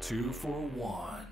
Two for one.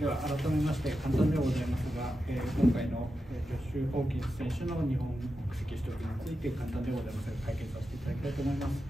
では改めまして簡単ではございますが、えー今回の、えージョッシュ・ホーキンス選手の日本国籍取得について簡単でございますが解決させていただきたいと思います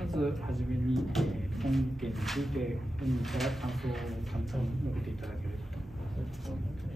まずはじめに、えー本件について本人から感想を簡単に述べていただければと思います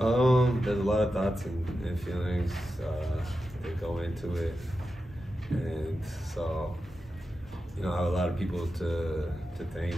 Um, there's a lot of thoughts and, and feelings uh, that go into it, and so you know I have a lot of people to to thank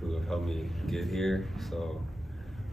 who have helped me get here. So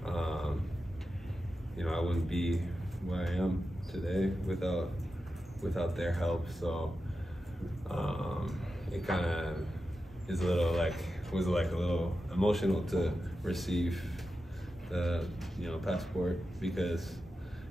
um, you know I wouldn't be where I am today without without their help. So um, it kind of is a little like was like a little emotional to receive you know passport because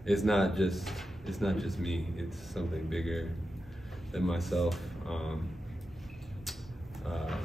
it's not just it's not just me. It's something bigger than myself. Um, uh,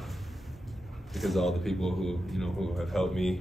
because all the people who you know who have helped me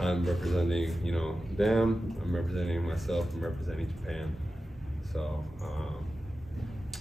I'm representing you know them. I'm representing myself. I'm representing Japan. So um,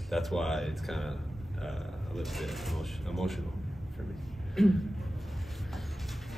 that's why it's kind of uh, a little bit emotion, emotional for me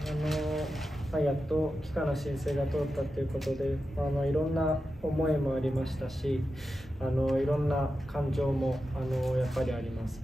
まあ、やっと期間の申請が通ったということであのいろんな思いもありましたしあのいろんな感情もあのやっぱりあります。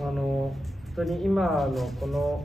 あの本当に今のこの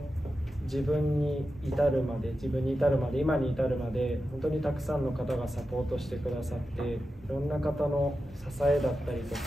自分に至るまで自分に至るまで今に至るまで本当にたくさんの方がサポートしてくださっていろんな方の支えだったりとか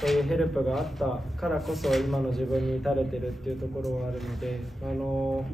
そういうヘルプがあったからこそ今の自分に至れてるっていうところはあるのであの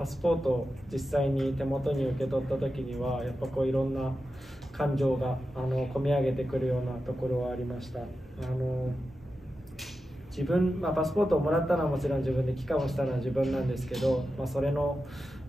パスポートを実際に手元に受け取った時にはやっぱこういろんな感情があの込み上げてくるようなところはありました。あの自分、まあ、パスポートをもらったのはもちろん自分で帰還をしたのは自分なんですけど、まあ、それの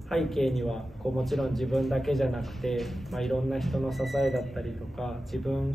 背景にはこうもちろん自分だけじゃなくて、まあ、いろんな人の支えだったりとか自分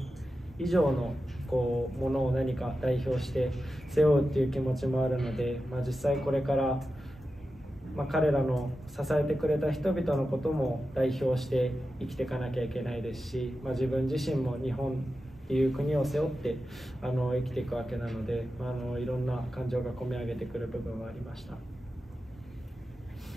以上のこうものを何か代表して背負うっていう気持ちもあるので、まあ、実際これからまあ、彼らの支えてくれた人々のことも代表して生きていかなきゃいけないですし、まあ、自分自身も日本っていう国を背負ってあの生きていくわけなので、まあ、あのいろんな感情が込み上げてくる部分はありました。あ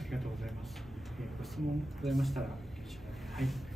りがとうございます、えーご質問ございましたらはい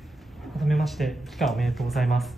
改めまして、帰化おめでとうございます。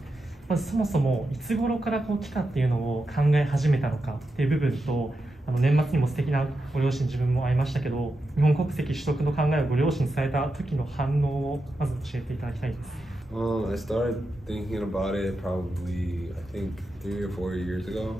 まずそもそもいつ頃からこう帰化っていうのを考え始めたのかっていう部分と、あの年末にも素敵なご両親自分も会いましたけど、日本国籍取得の考えをご両親に伝えた時の反応をまず教えていただきたいです。Um, I started thinking about it probably, I think, three or four years ago.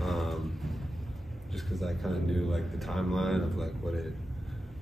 Um, just because I kind of knew like the timeline of like what it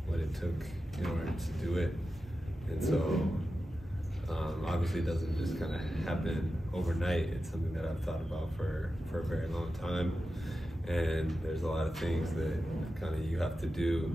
what it took in order to do it, and so um, obviously it doesn't just kind of happen overnight. It's something that I've thought about for for a very long time, and there's a lot of things that kind of you have to do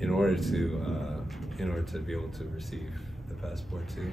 in order to uh, in order to be able to receive the passport too.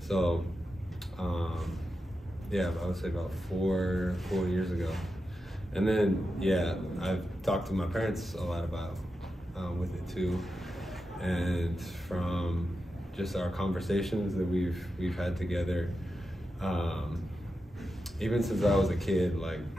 So um, yeah, I would say about four four years ago, and then yeah, I've talked to my parents a lot about um, with it too, and from just our conversations that we've we've had together. Um, even since I was a kid, like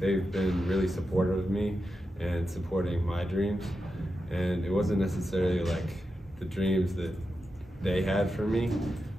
they've been really supportive of me and supporting my dreams. And it wasn't necessarily like the dreams that they had for me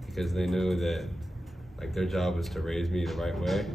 because they knew that like their job was to raise me the right way.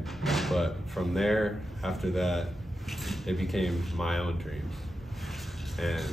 But from there, after that, it became my own dreams. And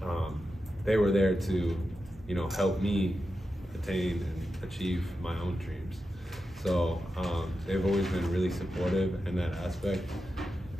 um, they were there to, you know, help me attain and achieve my own dreams. So um, they've always been really supportive in that aspect,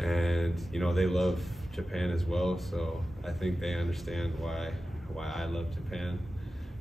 and you know they love Japan as well. So I think they understand why why I love Japan,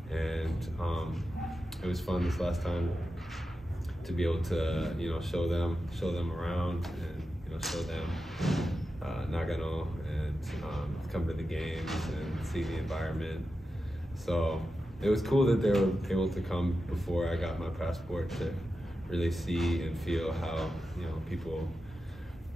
and um, it was fun this last time to be able to you know show them show them around and you know show them uh, Nagano and um, come to the games and see the environment. So it was cool that they were able to come before I got my passport to really see and feel how you know people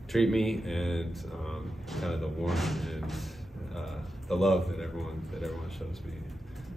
treat me and um, kind of the warmth and uh, the love that everyone that everyone shows me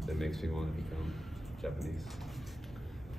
that makes me want to become Japanese.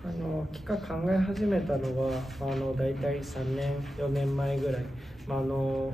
あの帰化考え始めたのはあの大体3年4年前ぐらい、まあ、あの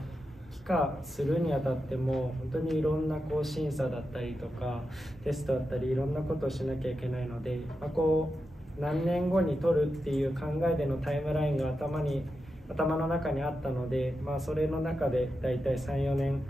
帰化するにあたっても本当にいろんなこう審査だったりとかテストだったりいろんなことをしなきゃいけないので、まあ、こう何年後に取るっていう考えでのタイムラインが頭に頭の中にあったので、まあ、それの中で大体34年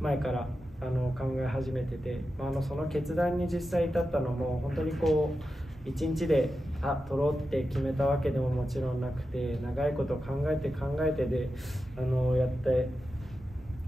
前からあの考え始めてて、まあ、あのその決断に実際至ったのも本当にこう一日であ取ろうって決めたわけでももちろんなくて長いこと考えて考えてであのやって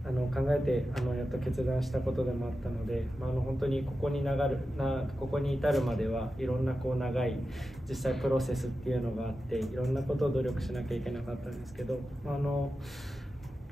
あの考えてあのやっと決断したことでもあったので、まあ、あの本当にここに流るなここに至るまではいろんなこう長い実際プロセスっていうのがあっていろんなことを努力しなきゃいけなかったんですけど、まあ、あの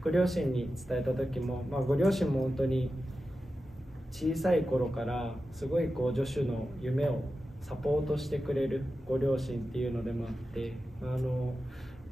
ご両親に伝えた時も、まあ、ご両親も本当に小さい頃からすごいこう助手の夢をサポートしてくれるご両親っていうのでもあってあの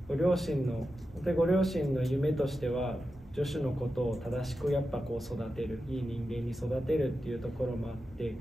ご両親の本当にご両親の夢としては助手のことを正しくやっぱこう育てるいい人間に育てるっていうところもあって、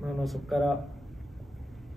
まあ、あのそこから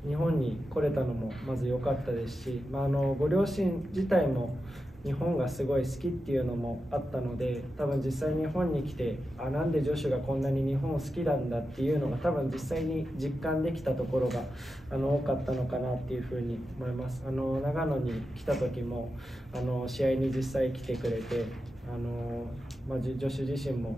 日本に来れたのもまず良かったですし、まあ、あのご両親自体も日本がすごい好きっていうのもあったので多分実際日本に来てあなんで女子がこんなに日本好きなんだっていうのが多分実際に実感できたところがあの多かったのかなっていうふうに思います。あの長野に来た時もあの試合に実際来てくれてあのまあ、女子自身も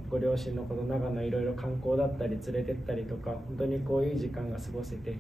ご両親のこと長野いろいろ観光だったり連れてったりとか本当にこういう時間が過ごせて、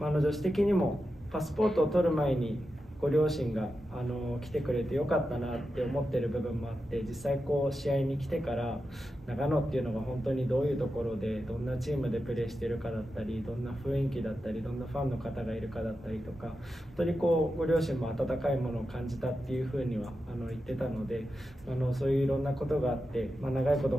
まあ、あの女子的にもパスポートを取る前にご両親があの来てくれてよかったなって思ってる部分もあって実際こう試合に来てから長野っていうのが本当にどういうところでどんなチームでプレーしてるかだったりどんな雰囲気だったりどんなファンの方がいるかだったりとか本当にこうご両親も温かいものを感じたっていうふうにはあの言ってたのであのそういういろんなことがあって、まあ、長いこと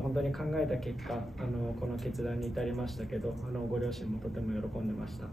本当に考えた結果あのこの決断に至りましたけどあのご両親もとても喜んでました。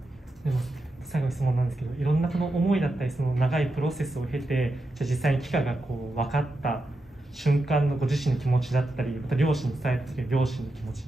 でも最後の質問なんですけどいろんなこの思いだったりその長いプロセスを経てじゃ実際に帰化がこう分かった瞬間のご自身の気持ちだったりまた両親に伝えた時の両親の気持ち。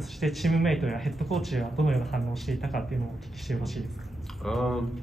そしてチームメイトやヘッドコーチはどのような反応をしていたかっていうのをお聞きしてよろしいですか？Um,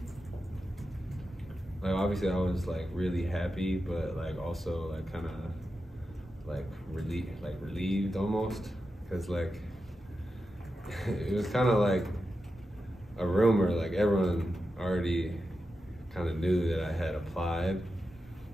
like obviously I was like really happy, but like also like kind of like relieved, like relieved almost, because like it was kind of like a rumor, like everyone already kind of knew that I had applied,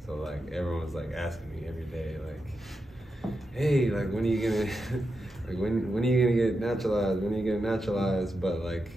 so like everyone was like asking me every day, like, hey, like when are you gonna, like when when are you gonna get naturalized? When are you gonna naturalized? But like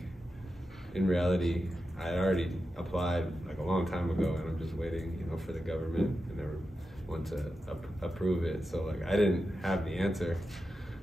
in reality, I already applied like a long time ago, and I'm just waiting, you know, for the government and everyone to ap- approve it. So like I didn't have the answer.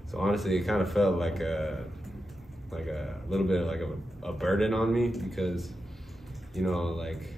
So honestly, it kind of felt like a like a little bit of like a, a burden on me because you know like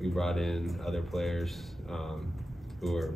we brought in other players um, who were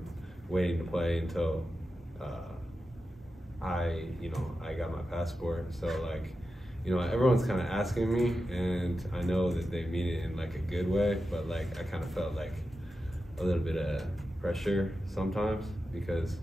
waiting to play until uh, I you know I got my passport. So like you know everyone's kind of asking me, and I know that they mean it in like a good way, but like I kind of felt like a little bit of pressure sometimes because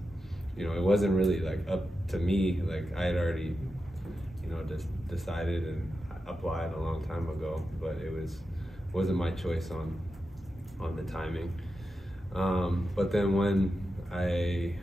you know it wasn't really like up to me. Like I had already you know, just decided and applied a long time ago, but it was wasn't my choice on on the timing. Um, but then when I,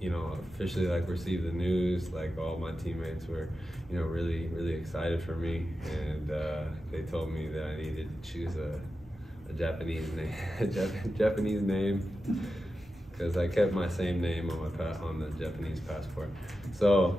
you know, officially like received the news, like all my teammates were, you know, really really excited for me, and uh, they told me that I needed to choose a, a Japanese name, Japanese name. Because I kept my same name on my pa- on the Japanese passport, so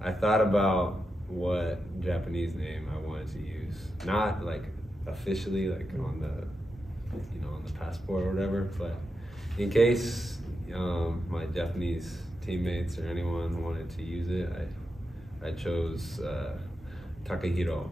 I thought about what Japanese name I wanted to use. Not like officially, like on the, you know, on the passport or whatever, but in case um, my Japanese teammates or anyone wanted to use it, I, I chose uh, Takahiro.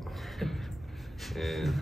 and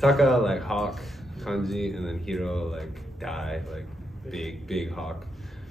Taka like hawk kanji, and then hiro like die, like big big hawk.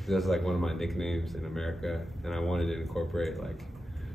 That's like one of my nicknames in America, and I wanted to incorporate like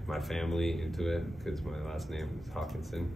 my family into it because my last name is Hawkinson.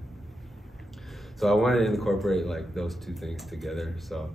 So I wanted to incorporate like those two things together. So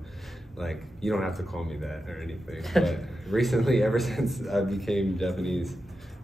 like you don't have to call me that or anything. But recently, ever since I became Japanese,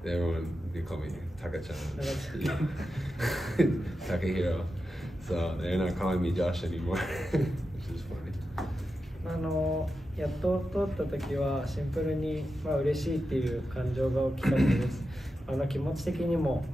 everyone they call me Taka-chan, Takahiro. So they're not calling me Josh anymore, which is funny. あのやっと通った時はシンプルにまあ嬉しいっていう感情が大きかったです あの気持ち的にも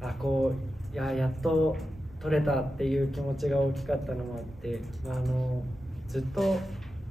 あこういややっと取れたっていう気持ちが大きかったのもあって、まあ、あのずっと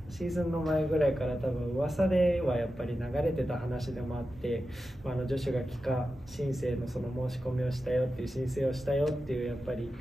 シーズンの前ぐらいから多分噂ではやっぱり流れてた話でもあって、まあ、あの女子が帰化申請のその申し込みをしたよっていう申請をしたよっていうやっぱり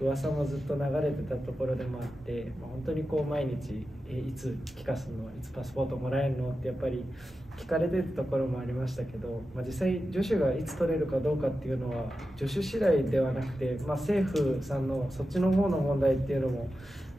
噂もずっと流れてたところでもあって、まあ、本当にこう毎日えいつ帰化するの？いつパスポートもらえるの？ってやっぱり聞かれてるところもありましたけど、まあ、実際助手がいつ取れるかどうかっていうのは助手次第ではなくて、まあ、政府さんのそっちの方の問題っていうのも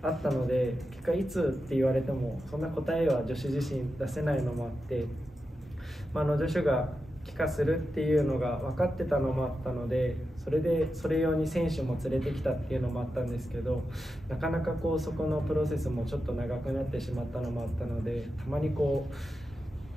あったので結果いつって言われてもそんな答えは助手自身出せないのもあって、ま、あの助手が帰化するっていうのが分かってたのもあったのでそれでそれ用に選手も連れてきたっていうのもあったんですけどなかなかこうそこのプロセスもちょっと長くなってしまったのもあったのでたまにこう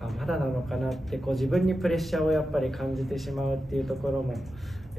あまだなのかなってこう自分にプレッシャーをやっぱり感じてしまうっていうところも、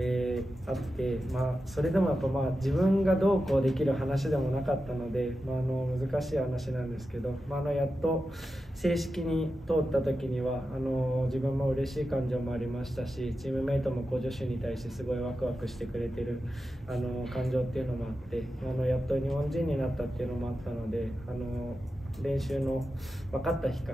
えーあって、まあ、それでもやっぱまあ自分がどうこうできる話でもなかったので、まあ、あの難しい話なんですけど、まあ、あのやっと正式に通った時にはあの自分も嬉しい感情もありましたしチームメイトも助手に対してすごいワクワクしてくれてるあの感情っていうのもあってあのやっと日本人になったっていうのもあったのであの練習の分かった日か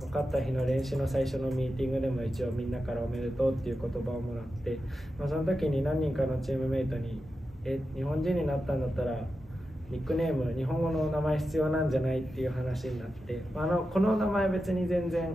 分かった日の練習の最初のミーティングでも一応みんなからおめでとうっていう言葉をもらって、まあ、その時に何人かのチームメイトに「え日本人になったんだったらニックネーム日本語の名前必要なんじゃない?」っていう話になって、まあ、あのこの名前別に全然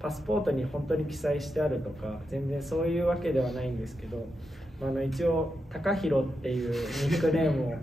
パスポートに本当に記載してあるとか全然そういうわけではないんですけど、まあ、あの一応「高弘」っていうニックネームを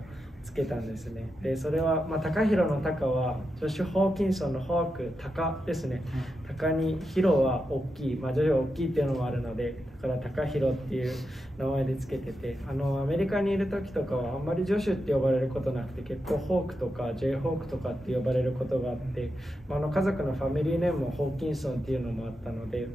つけたんですね。でそれは、まあ、高弘の高はジョシュ・ホーキンソンのホーク高ですね。高に広は大きい、まあ、ジョシュが大きいっていうのもあるのでだから高弘っていう名前でつけててあのアメリカにいる時とかはあんまりジョシュって呼ばれることなくて結構ホークとか J ホークとかって呼ばれることがあって、まあ、の家族のファミリーネームもホーキンソンっていうのもあったので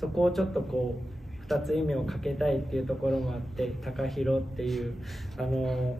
そこをちょっとこう2つ意味をかけたいっていうところもあって高弘っていうあの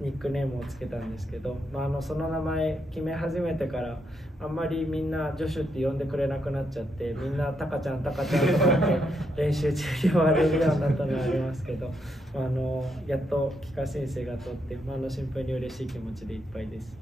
ニックネームをつけたんですけど、まあ、あのその名前決め始めてからあんまりみんなジョシュって呼んでくれなくなっちゃってみんなタカちゃんタカちゃんとかって 練習中に呼ばれるようになったのはありますけど、まあ、あのやっと帰化申請が取って、まあ、あのシンプルに嬉しい気持ちでいっぱいです。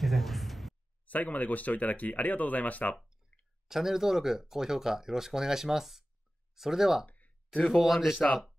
ありがとうございます。最後までご視聴いただきありがとうございました。チャンネル登録、高評価よろしくお願いします。それでは、241でした。